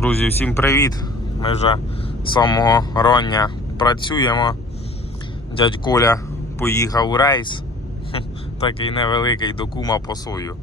Друзі, всім привіт! Ми вже з самого рання працюємо. Дядь Коля поїхав у рейс. Такий невеликий до кума по сою.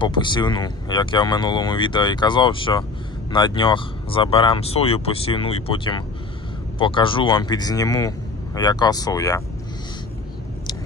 По посівну. Як я в минулому відео і казав, що на днях заберемо сою посівну і потім покажу вам, підзніму, яка соя.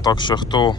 Так що хто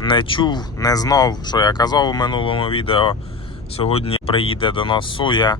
не чув, не знав, що я казав у минулому відео. Сьогодні приїде до нас соя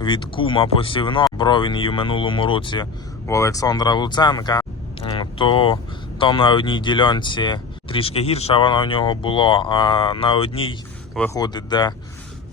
від кума посівна. Брав він її в минулому році в Олександра Луценка. То там на одній ділянці трішки гірша вона в нього була, а на одній виходить, де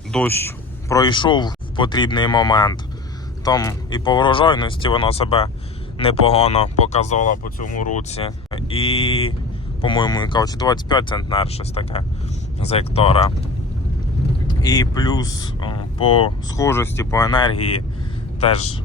дощ пройшов в потрібний момент. Там і по врожайності вона себе непогано показала по цьому році. І, по-моєму, він кажуть, 25 центнер, щось таке з гектара. І плюс по схожості, по енергії теж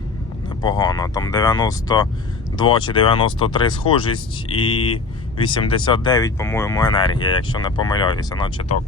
непогано. Там 92 чи 93 схожість і 89, по-моєму, енергія, якщо не помиляюся, наче так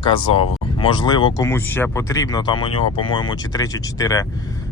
казав. Можливо, комусь ще потрібно. Там у нього, по-моєму, чи 3 чи 4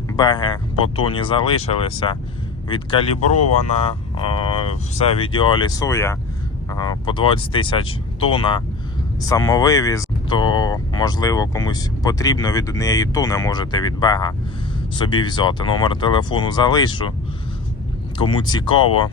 беги по тоні залишилися. Відкалібрована, е, все в ідеалі соя е, по 20 тисяч тонна самовивіз, то можливо комусь потрібно від однієї тони можете від бега собі взяти. Номер телефону залишу. Кому цікаво,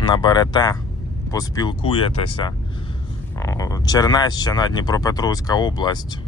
наберете, поспілкуєтеся. Чернещина, Дніпропетровська область.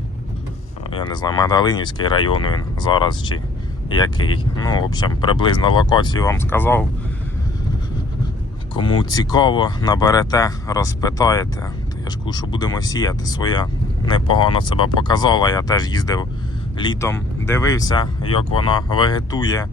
Я не знаю, Магдалинівський район він зараз чи який. Ну, в общем, приблизно локацію вам сказав. Кому цікаво, наберете, розпитаєте. То я ж кажу, що будемо сіяти своя. Непогано себе показала. Я теж їздив літом, дивився, як вона вегетує,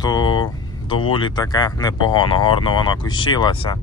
то доволі таке непогано, гарно вона кущилася.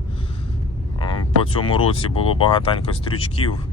По цьому році було багатенько стрючків.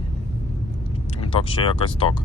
Так що якось так.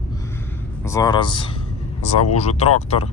Зараз завожу трактор.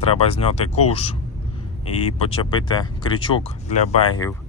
Треба зняти ковш і почепити крючок для бегів.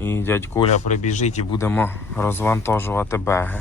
І дядь Коля прибіжить і будемо розвантажувати беги.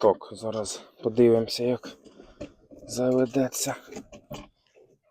Так, зараз подивимося, як заведеться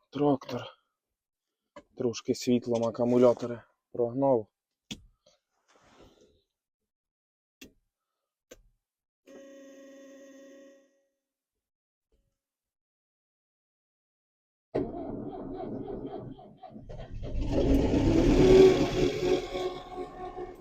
трактор. Трошки світлом акумулятори прогнав.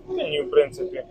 Мені, в принципі,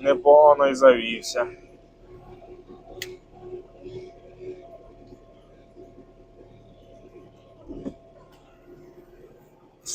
непогано і завівся.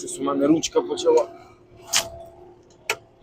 Щось у мене ручка почала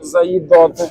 заїдати.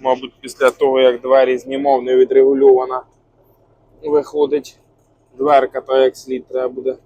Мабуть, після того, як двері знімав, не відрегульована, виходить дверка, то як слід треба буде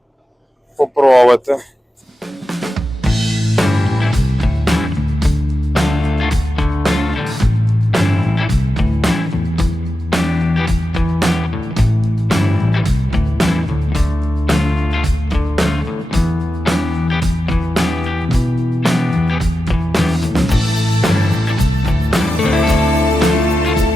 поправити.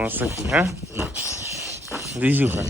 нас таке, а? Дизюха.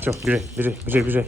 Все, біжи, біжи, біжи, біжи.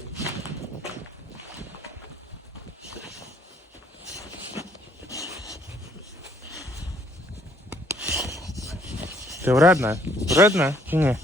Ти вредна? Вредна чи ні?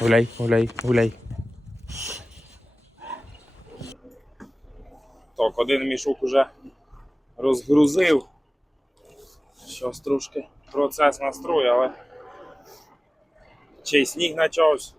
Гуляй, гуляй, гуляй. Так, один мішок уже розгрузив. Щось трошки процес настрою, але чи сніг почався.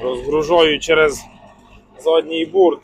Розгружаю через задній бурт,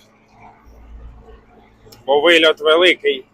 бо вильот великий.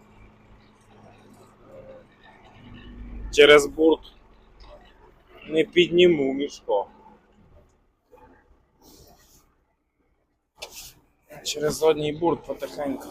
через бурт не підніму мішко. Через задній бурт потихеньку.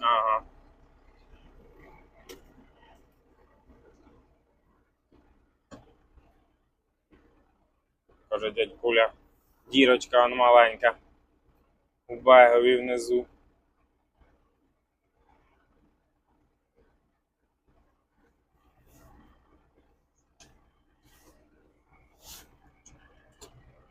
Ага. Каже дядь Куля. Дірочка он маленька. У бегові внизу.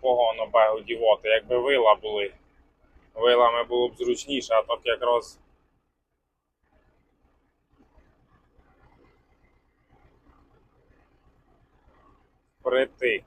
Погано бегу дівоти, якби вила були. Вилами було б зручніше, а так якраз притик.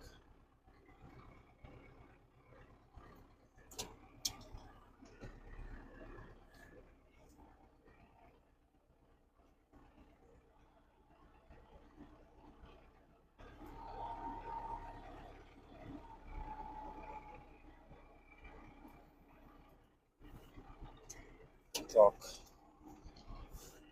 Так.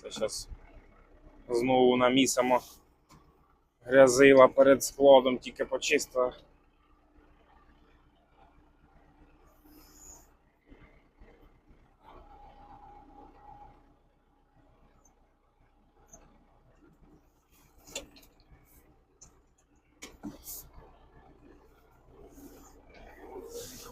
Це зараз знову намісимо грязила перед складом, тільки почистила.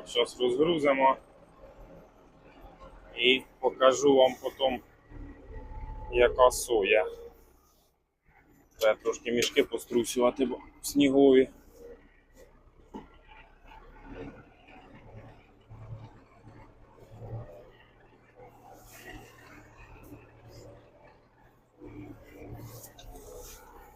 Так, зараз розгрузимо і покажу вам потім, яка соя. Треба трошки мішки пострусювати, бо снігові.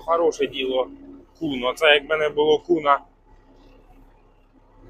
Хороше діло куно. Це якби не було куна.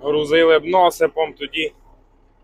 Грузили б насипом тоді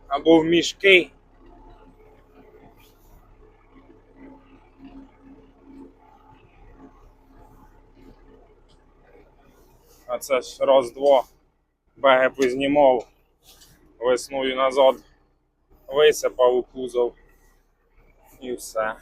або в мішки. А це ж раз-два беги познімав весною назад, висипав у кузов і все.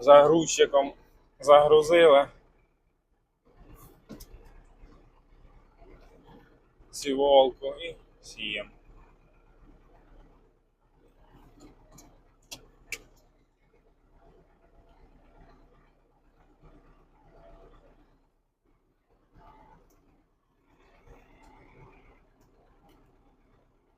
Загрузчиком загрузили. Сіволку і сіємо.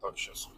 Так, сейчас.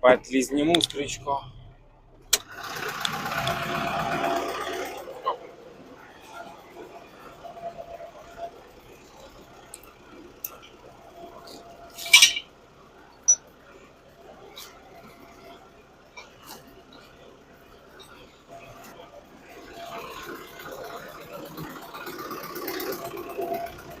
Петлі зніму стрічко.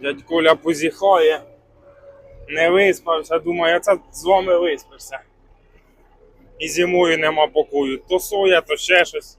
Дядь Коля позіхає. Не виспався, думаю, я це з вами виспався. І зимою нема покою. То соя, то ще щось.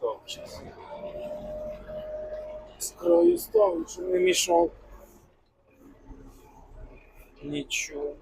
Так, щас. З краю ставлю, не мішав. Нічого.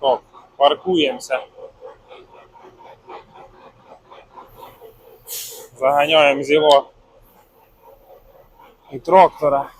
Так, паркуємося. Заганяємо з його і трактора.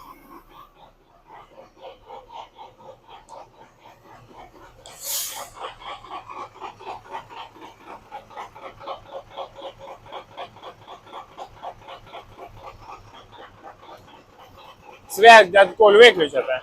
Свет, дядь Коль, виключите?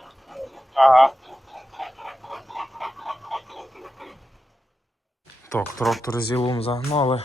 Ага. Так, трактор з загнали.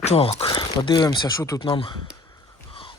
Так, подивимося, що тут нам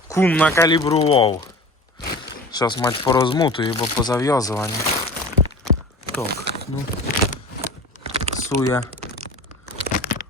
кум накалібрував. Зараз мать порозмутую, бо по зав'язуванню. Так, ну. Суя.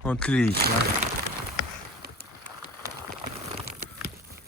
Отлично.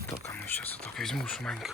Так, а ну зараз отак візьму шуменько.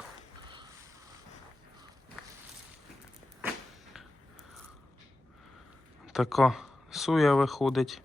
Така суя виходить.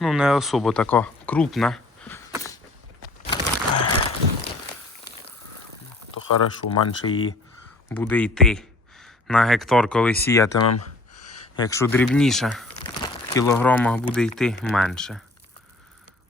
Ну, не особо така крупна. То хорошо, менше її буде йти на гектар, коли сіятимем. Якщо дрібніше, в кілограмах буде йти менше.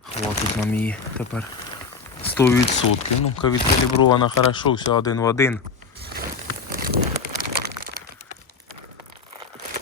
Хватить нам її тепер 100%. Ну, відкалібрована хорошо, все один в один.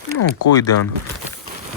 Ну, койде он.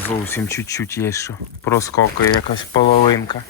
Зовсім чуть-чуть є, що проскокує якась половинка.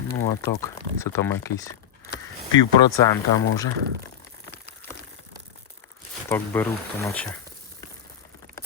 Ну, а так, це там якийсь півпроцента може. Так беру, то наче.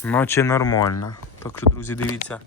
Наче нормально. Так що, друзі, дивіться.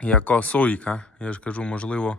Яка сойка. Я ж кажу, можливо,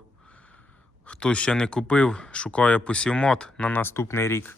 хто ще не купив, шукає посівмот на наступний рік.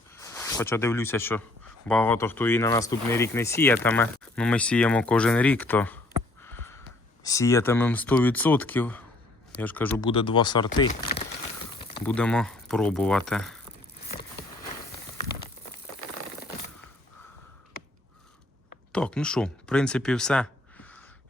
Хоча дивлюся, що багато хто її на наступний рік не сіятиме. Ну ми сіємо кожен рік, то сіятимемо 100%. Я ж кажу, буде два сорти. Будемо пробувати. Так, ну що, в принципі, все.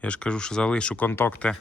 Я ж кажу, що залишу контакти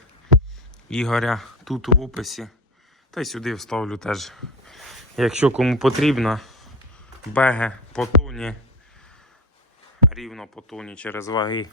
Ігоря тут у описі. Та й сюди вставлю теж. Якщо кому потрібно, беги по тоні. Рівно по тоні через ваги.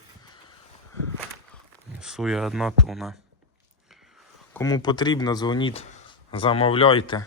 Суя одна тона. Кому потрібно, дзвоніть, замовляйте.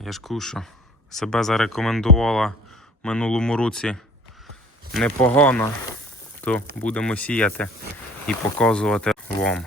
Я ж кушу. Себе зарекомендувала в минулому році непогано, то будемо сіяти і показувати вам.